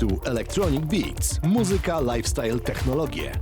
Tu Electronic Beats, muzyka, lifestyle, technologie.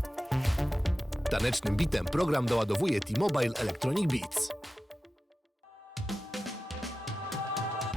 Tanecznym bitem program doładowuje T-Mobile Electronic Beats.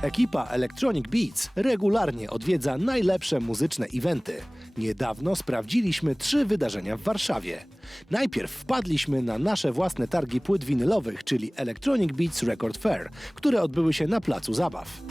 Ekipa Electronic Beats regularnie odwiedza najlepsze muzyczne eventy. Niedawno sprawdziliśmy trzy wydarzenia w Warszawie. Najpierw wpadliśmy na nasze własne targi płyt winylowych, czyli Electronic Beats Record Fair, które odbyły się na placu zabaw.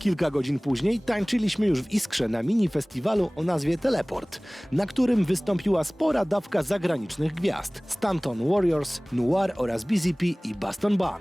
Kilka godzin później tańczyliśmy już w Iskrze na mini festiwalu o nazwie Teleport, na którym wystąpiła spora dawka zagranicznych gwiazd Stanton Warriors, Noir oraz BZP i Baston Ban.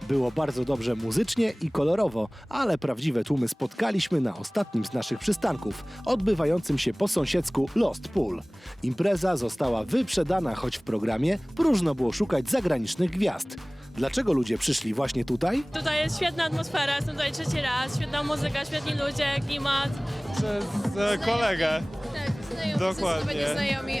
Było bardzo dobrze muzycznie i kolorowo, ale prawdziwe tłumy spotkaliśmy na ostatnim z naszych przystanków, odbywającym się po sąsiedzku Lost Pool. Impreza została wyprzedana, choć w programie próżno było szukać zagranicznych gwiazd. Dlaczego ludzie przyszli właśnie tutaj? Tutaj jest świetna atmosfera, jestem tutaj trzeci raz, świetna muzyka, świetni ludzie, klimat. Przez e, kolegę. Tak, znajomi, Dokładnie. znajomi,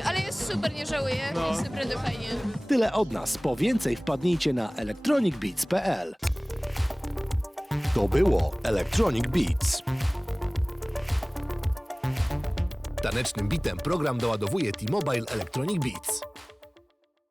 ale jest super, nie żałuję, No. jest naprawdę fajnie. Tyle od nas. Po więcej wpadnijcie na electronicbeats.pl. To było Electronic Beats. Tanecznym bitem program doładowuje T-Mobile Electronic Beats.